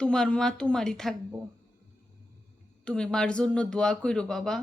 তোমার মা তোমারই থাকব। তুমি মার জন্য দোয়া করো বাবা।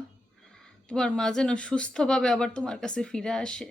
তোমার মা যেন সুস্থভাবে আবার তোমার কাছে ফিরে আসে।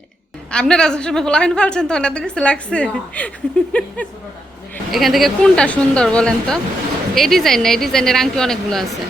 আপনারা সময় ফলাইন ফেলছেন তো ওনাদের কাছে লাগছে। এখান থেকে কোনটা সুন্দর বলেন তো? এই ডিজাইন না এই ডিজাইনের আংটি অনেকগুলো আছে।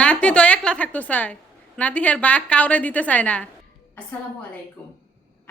নাতি তো একলা থাকতো চায় নাতি হের বাঘ কাউরে দিতে চায় না। আসসালামু আলাইকুম।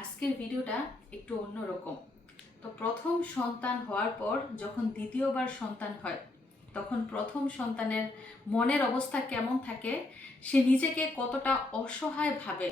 আজকের ভিডিওটা একটু অন্যরকম। তো প্রথম সন্তান হওয়ার পর যখন দ্বিতীয়বার সন্তান হয় তখন প্রথম সন্তানের মনের অবস্থা কেমন থাকে সে নিজেকে কতটা অসহায় ভাবে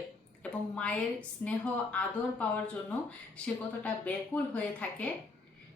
এবং মায়ের স্নেহ আদর পাওয়ার জন্য সে কতটা ব্যাকুল হয়ে থাকে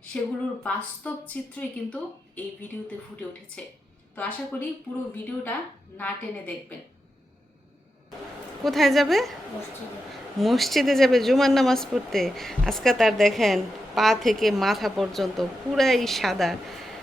সেগুলোর বাস্তব চিত্রই কিন্তু এই ভিডিওতে ফুটে উঠেছে। তো আশা করি পুরো ভিডিওটা না টেনে দেখবেন। কোথায় যাবে? মসজিদে। যাবে জুমার নামাজ পড়তে। আজকে তার দেখেন পা থেকে মাথা পর্যন্ত পুরাই সাদা।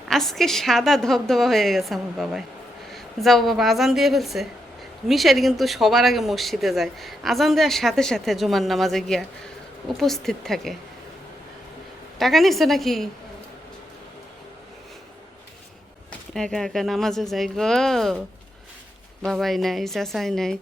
আজকে সাদা ধবধবা হয়ে গেছে আমার বাবাই। যাও বাবা, আজান দিয়ে ফেলছে। মিশারি কিন্তু সবার আগে মসজিদে যায়। আজান দেওয়ার সাথে সাথে জুমার নামাজে গিয়া উপস্থিত থাকে। টাকা নিচ্ছে নাকি? একা একা নামাজে যাই গো। বাবাই নাই, চাচাই নাই।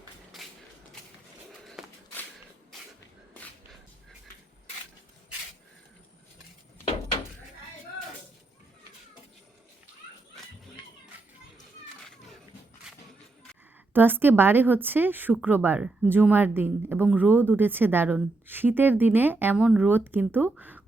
আজকে বারে হচ্ছে শুক্রবার, জুমার দিন এবং রোদ উঠেছে দারুণ। শীতের দিনে এমন রোদ কিন্তু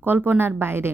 কল্পনার বাইরে।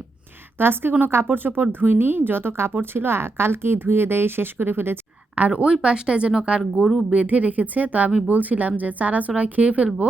তো আজকে কোনো কাপড় চোপড় ধুইনি, যত কাপড় ছিল কালকেই ধুয়ে দেয় শেষ করে ফেলেছি। আর ওই পাশটায় যেন কার গরু বেঁধে রেখেছে, তো আমি বলছিলাম যে চারাচড়া খেয়ে ফেলব।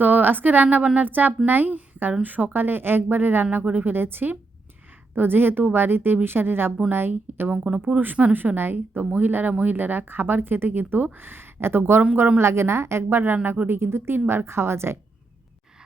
তো আজকে রান্না বান্নার চাপ নাই, কারণ সকালে একবারে রান্না করে ফেলেছি। তো যেহেতু বাড়িতে বিশারের আব্বু নাই এবং কোনো পুরুষ মানুষও নাই, তো মহিলারা মহিলারা খাবার খেতে কিন্তু এত গরম গরম লাগে না, একবার রান্না করি কিন্তু তিনবার খাওয়া যায়।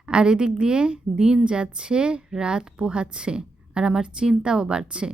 আর এদিক দিয়ে দিন যাচ্ছে, রাত পোহাচ্ছে, আর আমার চিন্তাও বাড়ছে।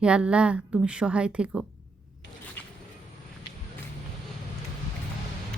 হে আল্লাহ, তুমি সহায় থেকো।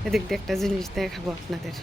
এদিক দিয়ে একটা জিনিস দেখাবো আপনাদের।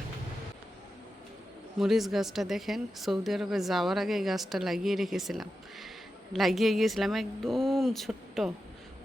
মরিচ গাছটা দেখেন, সৌদি আরবে যাওয়ার আগে গাছটা লাগিয়ে রেখেছিলাম। লাগিয়ে গিয়েছিলাম, একদম ছোট্ট।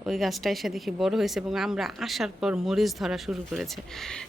ওই গাছটা এসে দেখি বড় হয়েছে এবং আমরা আসার পর মরিচ ধরা শুরু করেছে।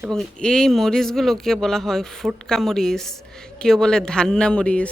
এবং এই মরিচগুলোকে বলা হয় ফুটকা মরিচ, কেউ বলে ধান্না মরিচ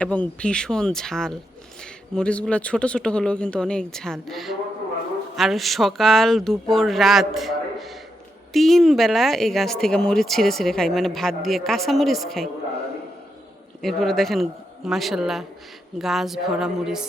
এবং ভীষণ ঝাল। মরিচগুলো ছোট ছোট হলেও কিন্তু অনেক ঝাল। আর সকাল, দুপুর, রাত তিন বেলা এই গাছ থেকে মরিচ ছিঁড়ে ছিঁড়ে খাই মানে ভাত দিয়ে কাঁচা মরিচ খাই। এরপরে দেখেন মাসাল্লাহ গাছ ভরা মরিচ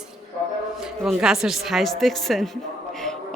এবং গাছের সাইজ দেখছেন,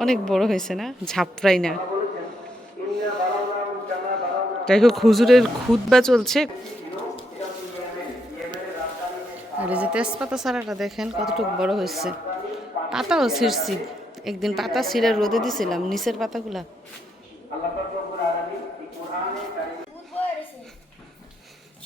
অনেক বড় হয়েছে না? ঝাপড়াই না। যাই হোক, হুজুরের খুদবা চলছে। আর এই যে তেজপাতা চারাটা দেখেন, কতটুকু বড় হয়েছে। পাতাও ছিঁড়ছি। একদিন পাতা ছিঁড়ে রোদে দিছিলাম, নিচের পাতাগুলা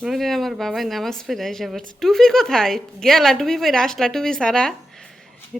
ওরে আমার বাবাই নামাজ পড়ে এসে পড়ছে। টুপি কোথায়? গেলা টুপি পরে আসলা টুপি সারা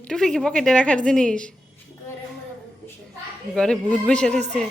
টুপি কি পকেটে রাখার জিনিস? ঘরে ভূত বসে রয়েছে।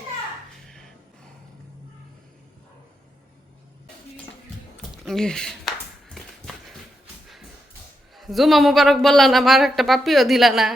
জুমা মোবারক বললা না, মার একটা পাপিও দিলা না।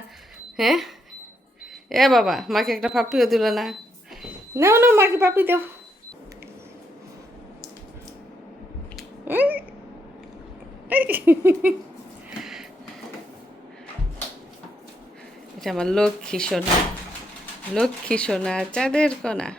হ্যাঁ? এ বাবা, মাকে একটা পাপিও দিল না। নাও না মাকে পাপি দেও উই। এই। এটা আমার লক্ষ্মী সোনা। লক্ষ্মী সোনা, চাঁদের কণা।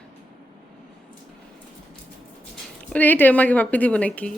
ওরে এইটাই আমাকে পাপি দিব নাকি?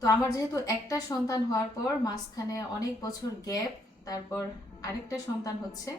তো আমার যেহেতু একটা সন্তান হওয়ার পর মাঝখানে অনেক বছর গ্যাপ, তারপর আরেকটা সন্তান হচ্ছে।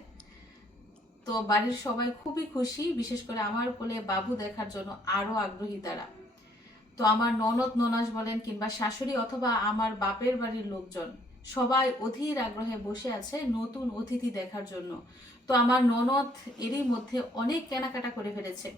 তো বাড়ির সবাই খুবই খুশি, বিশেষ করে আমার কোলে বাবু দেখার জন্য আরও আগ্রহী তারা। তো আমার ননদ ননাস বলেন কিংবা শাশুড়ি অথবা আমার বাপের বাড়ির লোকজন, সবাই অধীর আগ্রহে বসে আছে নতুন অতিথি দেখার জন্য। তো আমার ননদ এরই মধ্যে অনেক কেনাকাটা করে ফেলেছে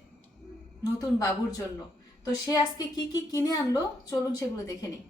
নতুন বাবুর জন্য। তো সে আজকে কি কি কিনে আনলো? চলুন সেগুলো দেখে নিই।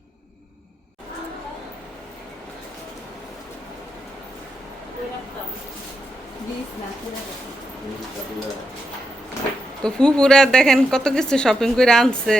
তো ফুপুরা দেখেন কত কিছু শপিং করে আনছে।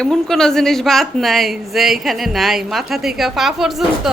এমন কোনো জিনিস বাদ নাই যে এখানে নাই। মাথা থেকে পা পর্যন্ত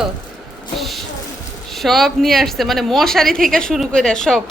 সব নিয়ে আসছে। মানে মশারি থেকে শুরু করে সব।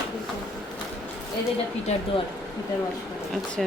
আচ্ছা।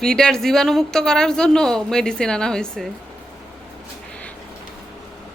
ফিডার জীবাণুমুক্ত করার জন্য মেডিসিন আনা হয়েছে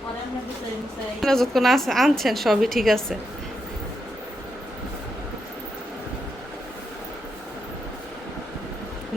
পরে আমরা ভিতরে মিশাই আপনারা যতক্ষণ আনছেন সবই ঠিক আছে।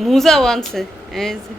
মুজাও আনছে। এই যে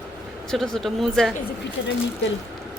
ছোট ছোট মুজা। এই যে পিটারের নিপেল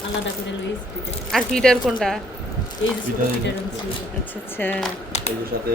আলাদা করে লইস পিটার আর কোনটা? এই যে পিটার আচ্ছা আচ্ছা। সাথে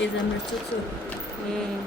এই যে আমরা চুচু। হুম।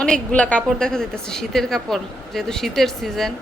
অনেকগুলা কাপড় দেখা যাইতেছে, শীতের কাপড়, যেহেতু শীতের সিজন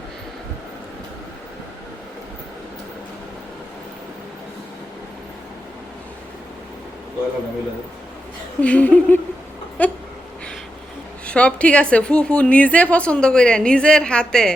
সব ঠিক আছে, ফুফু নিজে পছন্দ করে নিজের হাতে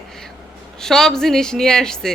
সব জিনিস নিয়ে আসছে।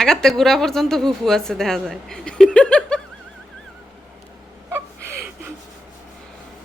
আগাতে গোড়া পর্যন্ত ফুফু আছে, দেখা যায়।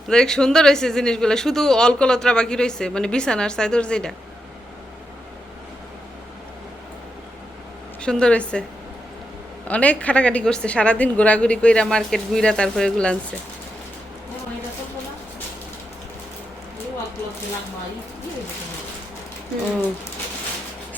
দেখ সুন্দর হয়েছে জিনিসগুলো শুধু অলকলত্রা বাকি রয়েছে মানে বিছানার সাইদর যেটা সুন্দর হয়েছে অনেক খাটাখাটি করছে সারাদিন ঘোরাঘুরি কইরা মার্কেট ঘুইরা তারপরে এগুলো আনছে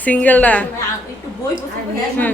সিঙ্গেলটা একটু বই পছন্দ হ্যাঁ, হ্যাঁ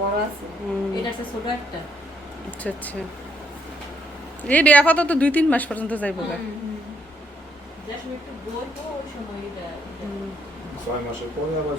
বড় আছে এটা ছোট একটা আচ্ছা আচ্ছা। রেডি আপাতত দুই তিন মাস পর্যন্ত যাইবো গা। জাস্ট একটু বই ওই ছয় মাসের পরে আবার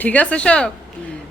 ঠিক আছে? সব।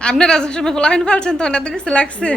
আপনারা যে সময় ফলাহিন ফালছেন তখন এত কিছু লাগছে।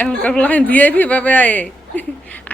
এখনকার ফলাহিন বিএপি পাবে আয়ে।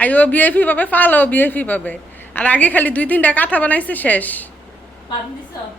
আইও বিএপি পাবে ফালও বিএপি পাবে আর আগে খালি দুই তিনটা কাঁথা বানাইছে শেষ। দাও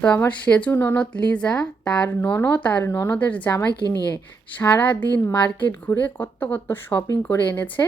তো আমার সেজু ননদ লিজা, তার ননদ আর ননদের জামাইকে নিয়ে সারা দিন মার্কেট ঘুরে কত কত শপিং করে এনেছে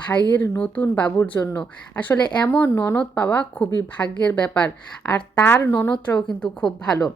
ভাইয়ের নতুন বাবুর জন্য। আসলে এমন ননদ পাওয়া খুবই ভাগ্যের ব্যাপার, আর তার ননদটাও কিন্তু খুব ভালো।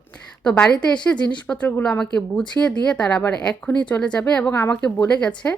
তো বাড়িতে এসে জিনিসপত্রগুলো আমাকে বুঝিয়ে দিয়ে তার আবার এক্ষুনি চলে যাবে এবং আমাকে বলে গেছে,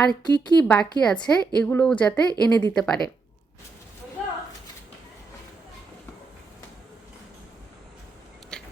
আর কি কি বাকি আছে এগুলোও যাতে এনে দিতে পারে।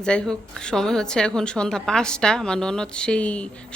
যাই হোক সময় হচ্ছে এখন সন্ধ্যা পাঁচটা। আমার ননদ সেই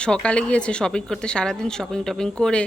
সকালে গিয়েছে শপিং করতে সারাদিন শপিং টপিং করে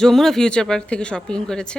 যমুনা ফিউচার পার্ক থেকে শপিং করেছে।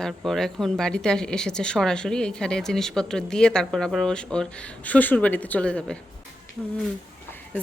তারপর এখন বাড়িতে এসেছে সরাসরি এইখানে জিনিসপত্র দিয়ে তারপর আবার ওর শ্বশুর বাড়িতে চলে যাবে।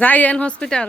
যাইয়েন হসপিটাল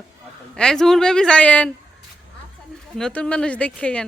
এই ঝুমুর বেবি যাইয়েন নতুন মানুষ দেখেন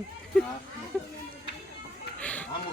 আমু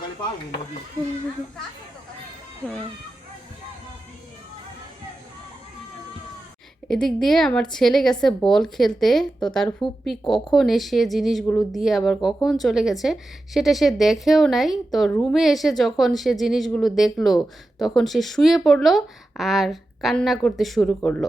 এদিক দিয়ে আমার ছেলে গেছে বল খেলতে, তো তার হুপ্পি কখন এসে জিনিসগুলো দিয়ে আবার কখন চলে গেছে সেটা সে দেখেও নাই। তো রুমে এসে যখন সে জিনিসগুলো দেখল, তখন সে শুয়ে পড়ল আর কান্না করতে শুরু করল।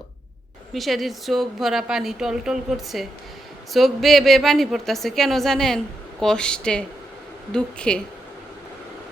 মিশারির চোখ ভরা পানি টলটল করছে। চোখ বেয়ে বেয়ে পানি পড়তেছে, কেন জানেন? কষ্টে, দুঃখে।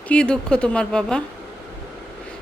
কি দুঃখ তোমার বাবা?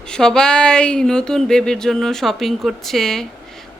সবাই নতুন বেবির জন্য শপিং করছে।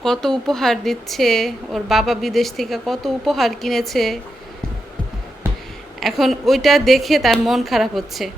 কত উপহার দিচ্ছে, ওর বাবা বিদেশ থেকে কত উপহার কিনেছে। এখন ওইটা দেখে তার মন খারাপ হচ্ছে।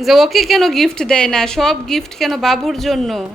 যে ওকে কেন গিফট দেয় না? সব গিফট কেন বাবুর জন্য?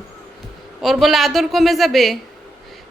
ওর বলে আদর কমে যাবে।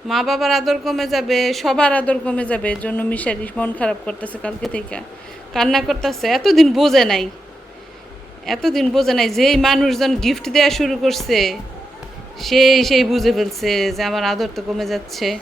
মা বাবার আদর কমে যাবে, সবার আদর কমে যাবে। এর জন্য মিশারি মন খারাপ করতেছে কালকে থেকে। কান্না করতেছে, এতদিন বোঝে নাই। এতদিন বোঝে নাই যেই মানুষজন গিফট দেওয়া শুরু করছে। সেই সেই বুঝে ফেলছে যে আমার আদর তো কমে যাচ্ছে।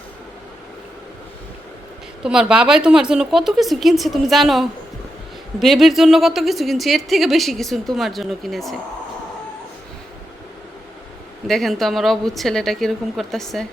তোমার বাবাই তোমার জন্য কত কিছু কিনছে তুমি জানো? বেবির জন্য কত কিছু কিনছে, এর থেকে বেশি কিছু তোমার জন্য কিনেছে। দেখেন তো আমার অবুধ ছেলেটা কীরকম করতেছে।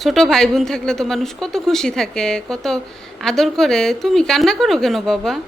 ছোট ভাই বোন থাকলে তো মানুষ কত খুশি থাকে, কত আদর করে। তুমি কান্না করো কেন বাবা?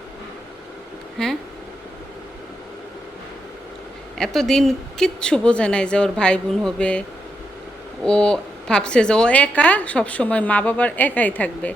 হ্যাঁ? এতদিন কিচ্ছু বোঝে নাই যে ওর ভাই বোন হবে। ও ভাবছে যে ও একা সব সময় মা বাবার একাই থাকবে।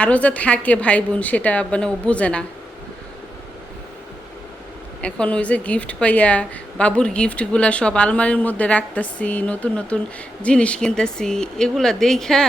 আরও যে থাকে ভাই বোন সেটা মানে ও বোঝে না। এখন ওই যে গিফট পাইয়া বাবুর গিফটগুলা সব আলমারির মধ্যে রাখতেছি, নতুন নতুন জিনিস কিনতেছি, এগুলা দেখা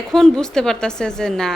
এখন বুঝতে পারতাছে যে না,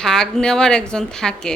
ভাগ নেওয়ার একজন থাকে।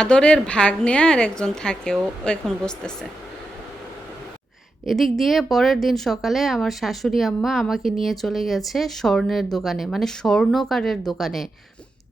আদরের ভাগ নেওয়ার একজন থাকে, ও এখন বুঝতেছে এদিক দিয়ে পরের দিন সকালে আমার শাশুড়ি আম্মা আমাকে নিয়ে চলে গেছে স্বর্ণের দোকানে মানে স্বর্ণকারের দোকানে।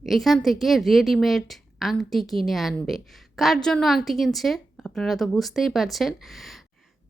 এখান থেকে রেডিমেড আংটি কিনে আনবে। কার জন্য আংটি কিনছে? আপনারা তো বুঝতেই পারছেন।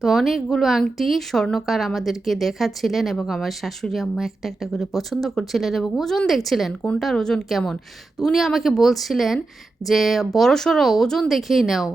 তো অনেকগুলো আংটি স্বর্ণকার আমাদেরকে দেখাচ্ছিলেন এবং আমার শাশুড়ি আম্মা একটা একটা করে পছন্দ করছিলেন এবং ওজন দেখছিলেন, কোনটার ওজন কেমন। উনি আমাকে বলছিলেন যে, বড় সড়ো ওজন দেখেই নাও।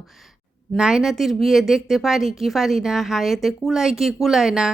নাইনাতির বিয়ে দেখতে পারি কি পারি না, হায়েতে কুলাই কি কুলায় না।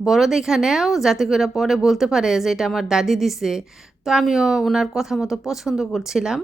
বড় দেখা নেও, যাতে করে পরে বলতে পারে যে, এটা আমার দাদি দিছে। তো আমিও ওনার কথা মতো পছন্দ করছিলাম।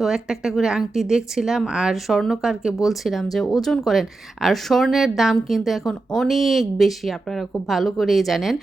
তো একটা একটা করে আংটি দেখছিলাম আর স্বর্ণকারকে বলছিলাম যে, ওজন করেন। আর স্বর্ণের দাম কিন্তু এখন অনেক বেশি, আপনারা খুব ভালো করেই জানেন।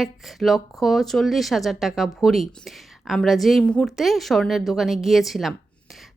এক লক্ষ চল্লিশ হাজার টাকা ভরি। আমরা যেই মুহূর্তে স্বর্ণের দোকানে গিয়েছিলাম,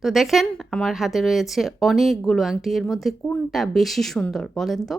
তো দেখেন আমার হাতে রয়েছে অনেকগুলো আংটি। এর মধ্যে কোনটা বেশি সুন্দর বলেন তো?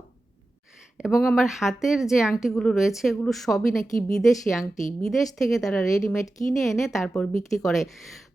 এবং আমার হাতের যে আংটিগুলো রয়েছে, এগুলো সবই নাকি বিদেশি আংটি। বিদেশ থেকে তারা রেডিমেড কিনে এনে তারপর বিক্রি করে।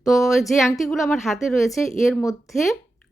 তো যে আংটিগুলো আমার হাতে রয়েছে এর মধ্যে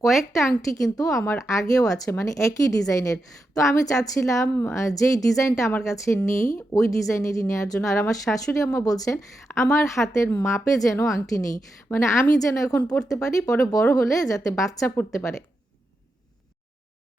কয়েকটা আংটি কিন্তু আমার আগেও আছে মানে একই ডিজাইনের। তো আমি চাচ্ছিলাম যেই ডিজাইনটা আমার কাছে নেই ওই ডিজাইনেরই নেওয়ার জন্য। আর আমার শাশুড়ি আম্মা বলছেন আমার হাতের মাপে যেন আংটি নেই। মানে আমি যেন এখন পড়তে পারি পরে বড় হলে যাতে বাচ্চা পড়তে পারে।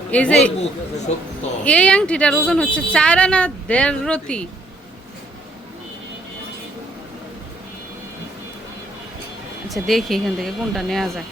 এই যে এই আংটিটার ওজন হচ্ছে চার আনা দেড় রতি। আচ্ছা দেখি এখান থেকে কোনটা নেওয়া যায়।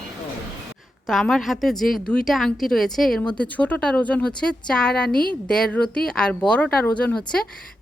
তো আমার হাতে যে দুইটা আংটি রয়েছে এর মধ্যে ছোটোটার ওজন হচ্ছে চার আনি দেড় রতি আর বড়টার ওজন হচ্ছে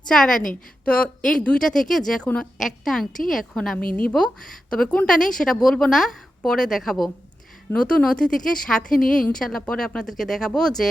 চার আনি। তো এই দুইটা থেকে যে কোনো একটা আংটি এখন আমি নিব। তবে কোনটা নেই সেটা বলব না পরে দেখাবো। নতুন অতিথিকে সাথে নিয়ে ইনশাল্লাহ পরে আপনাদেরকে দেখাবো যে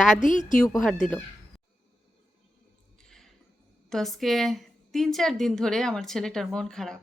দাদি কী উপহার দিল। তো আজকে তিন চার দিন ধরে আমার ছেলেটার মন খারাপ।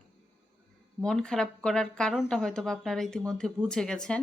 মন খারাপ করার কারণটা হয়তো বা আপনারা ইতিমধ্যে বুঝে গেছেন।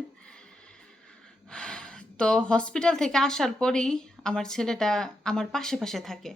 তো হসপিটাল থেকে আসার পরেই আমার ছেলেটা আমার পাশে পাশে থাকে,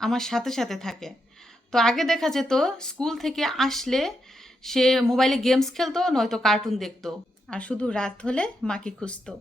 আমার সাথে সাথে থাকে। তো আগে দেখা যেত স্কুল থেকে আসলে সে মোবাইলে গেমস খেলতো, নয়তো কার্টুন দেখতো আর শুধু রাত হলে মাকে খুঁজতো।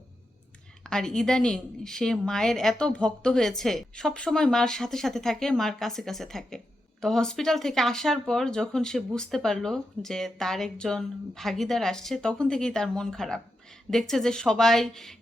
আর ইদানিং সে মায়ের এত ভক্ত হয়েছে সব সময় মার সাথে সাথে থাকে, মার কাছে কাছে থাকে। তো হসপিটাল থেকে আসার পর যখন সে বুঝতে পারল যে তার একজন ভাগিদার আসছে, তখন থেকেই তার মন খারাপ। দেখছে যে সবাই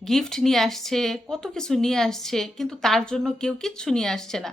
গিফট নিয়ে আসছে, কত কিছু নিয়ে আসছে, কিন্তু তার জন্য কেউ কিচ্ছু নিয়ে আসছে না।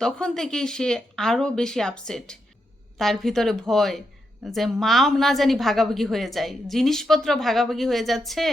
তখন থেকেই সে আরও বেশি আপসেট তার ভিতরে ভয় যে মা না জানি ভাগাভাগি হয়ে যায়, জিনিসপত্র ভাগাভাগি হয়ে যাচ্ছে,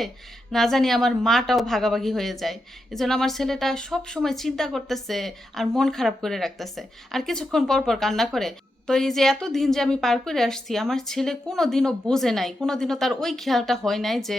না জানি আমার মাটাও ভাগাভাগি হয়ে যায়। এজন্য আমার ছেলেটা সব সময় চিন্তা করতেছে আর মন খারাপ করে রাখতেছে। আর কিছুক্ষণ পর পর কান্না করে। তো এই যে এত দিন যে আমি পার করে আসছি, আমার ছেলে কোনো দিনও বোঝে নাই কোনো দিনও তার ওই খেয়ালটা হয় নাই যে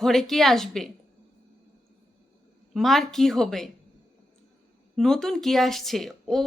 ঘরে কে আসবে, মার কি হবে, নতুন কি আসছে, ও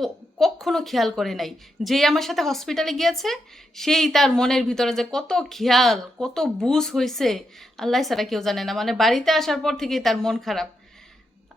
কখনো খেয়াল করে নাই। যে আমার সাথে হসপিটালে গিয়েছে, সেই তার মনের ভিতরে যে কত খেয়াল, কত বুঝ হয়েছে আল্লাহ ছাড়া কেউ জানে না। মানে বাড়িতে আসার পর থেকেই তার মন খারাপ।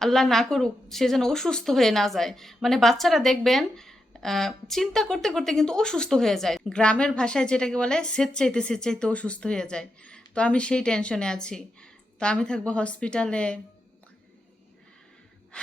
আল্লাহ না করুক, সে যেন অসুস্থ হয়ে না যায়। মানে বাচ্চারা দেখবেন চিন্তা করতে করতে কিন্তু অসুস্থ হয়ে যায়। গ্রামের ভাষায় যেটাকে বলে, স্বেচ্ছাইতে স্বেচ্ছাইতে অসুস্থ হয়ে যায়। তো আমি সেই টেনশনে আছি। তো আমি থাকব হসপিটালে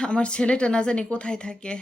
আমার ছেলেটা না জানি কোথায় থাকে।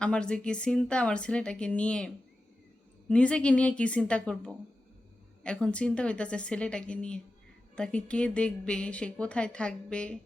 আমার যে কি চিন্তা, আমার ছেলেটাকে নিয়ে, নিজেকে নিয়ে কি চিন্তা করব। এখন চিন্তা হইতেছে ছেলেটাকে নিয়ে। তাকে কে দেখবে? সে কোথায় থাকবে?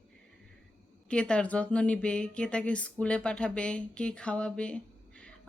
কে তার যত্ন নিবে? কে তাকে স্কুলে পাঠাবে? কে খাওয়াবে?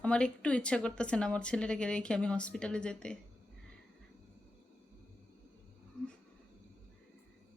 আমার একটু ইচ্ছা করতেছে না আমার ছেলেটাকে রেখে আমি হসপিটালে যেতে।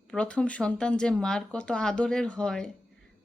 প্রথম সন্তান যে মার কত আদরের হয়,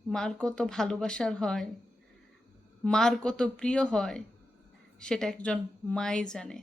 মার কত ভালোবাসার হয় মার কত প্রিয় হয়, সেটা একজন মাই জানে।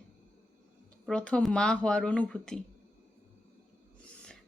প্রথম মা হওয়ার অনুভূতি।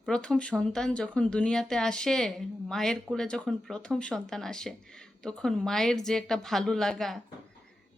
প্রথম সন্তান যখন দুনিয়াতে আসে, মায়ের কোলে যখন প্রথম সন্তান আসে, তখন মায়ের যে একটা ভালো লাগা,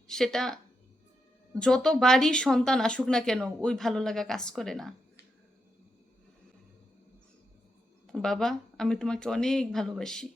সেটা যতবারই সন্তান আসুক না কেন, ওই ভালো লাগা কাজ করে না। বাবা, আমি তোমাকে অনেক ভালোবাসি।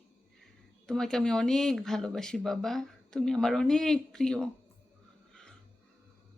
তোমাকে আমি অনেক ভালোবাসি, বাবা। তুমি আমার অনেক প্রিয়।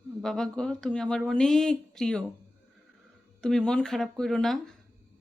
বাবা গো, তুমি আমার অনেক প্রিয়। তুমি মন খারাপ করো না,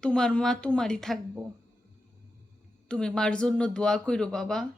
তোমার মা তোমারই থাকব। তুমি মার জন্য দোয়া করো বাবা,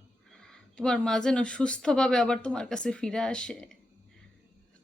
তোমার মা যেন সুস্থভাবে আবার তোমার কাছে ফিরে আসে।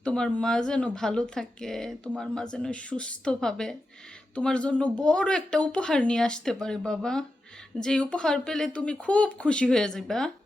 তোমার মা যেন ভালো থাকে, তোমার মা যেন সুস্থভাবে। তোমার জন্য বড় একটা উপহার নিয়ে আসতে পারে বাবা। যে উপহার পেলে তুমি খুব খুশি হয়ে যাবে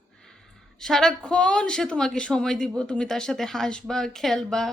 সারাক্ষণ সে তোমাকে সময় দিব তুমি তার সাথে হাসবা খেলবা।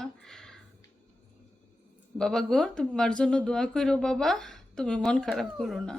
বাবা গো তুমি মার জন্য দোয়া করো বাবা তুমি মন খারাপ করো না।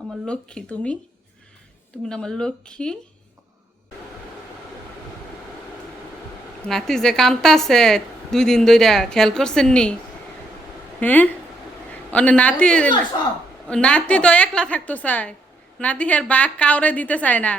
আমার লক্ষ্মী তুমি তুমি না আমার লক্ষ্মী। নাতি যে কান্তাছে দুই দিন ধইরা খেয়াল করছেন নি? হ্যাঁ? অনে নাতি নাতি তো একলা থাকতো চায়। নাতি হের বাঘ কাউরে দিতে চায় না।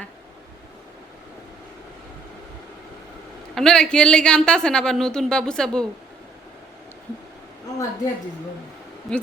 আপনারা খেয়ে লেগে আনতাছেন? আবার নতুন বাবু সাবু?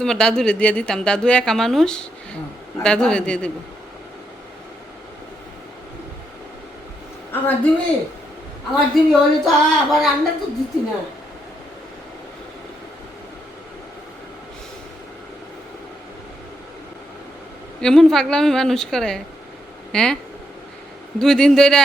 তোমার দাদুরে দিয়ে দিতাম। দাদু একা মানুষ দাদুরে দিয়ে দেবো। আমার দিবি? আমার দিবি হলে তো আবার রান্না তো দিতি না। এমন পাগলামি মানুষ করে হ্যাঁ? দুই দিন ধরে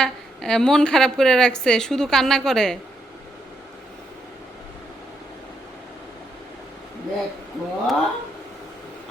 মন খারাপ করে রাখছে শুধু কান্না করে?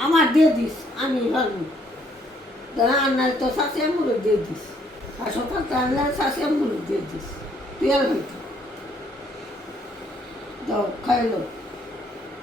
আমার দিয়ে দিস আমি ভাবি রান্না তো শাশি আমগুলো দিয়ে দিস। আর সকাল রান্না শাশি আমগুলো দিয়ে দিস। তুই আর ভাইটি দাও খাইলো।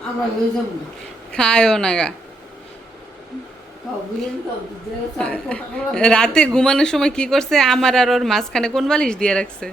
আমরা হয়ে যাব। খায়ও না গা খাও বুঝলেন তো যে সাড়ে কোটা রাতে ঘুমানোর সময় কি করছে? আমার আর ওর মাঝখানে কোন বালিশ দিয়ে রাখছে?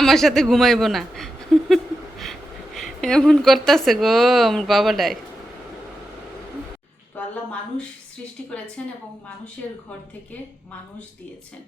আমার সাথে ঘুমাইবো না। এমন করতেছে গো আমার বাবাটাই। তো আল্লাহ মানুষ সৃষ্টি করেছেন এবং মানুষের ঘর থেকে মানুষ দিয়েছেন।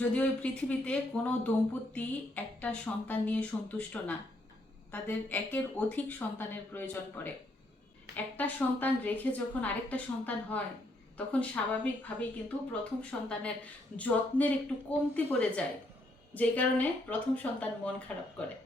যদিও ওই পৃথিবীতে কোনো দম্পতি একটা সন্তান নিয়ে সন্তুষ্ট না তাদের একের অধিক সন্তানের প্রয়োজন পড়ে। একটা সন্তান রেখে যখন আরেকটা সন্তান হয়, তখন স্বাভাবিকভাবেই কিন্তু প্রথম সন্তানের যত্নের একটু কমতি পড়ে যায় যে কারণে প্রথম সন্তান মন খারাপ করে।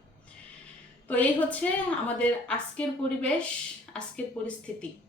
তো এই হচ্ছে আমাদের আজকের পরিবেশ, আজকের পরিস্থিতি।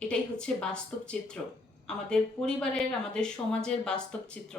এটাই হচ্ছে বাস্তব চিত্র। আমাদের পরিবারের, আমাদের সমাজের বাস্তব চিত্র।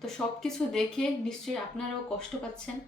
তো সব কিছু দেখে নিশ্চয়ই আপনারাও কষ্ট পাচ্ছেন।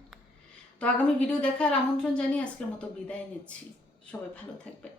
তো আগামী ভিডিও দেখার আমন্ত্রণ জানিয়ে আজকের মতো বিদায় নিচ্ছি। সবাই ভালো থাকবেন।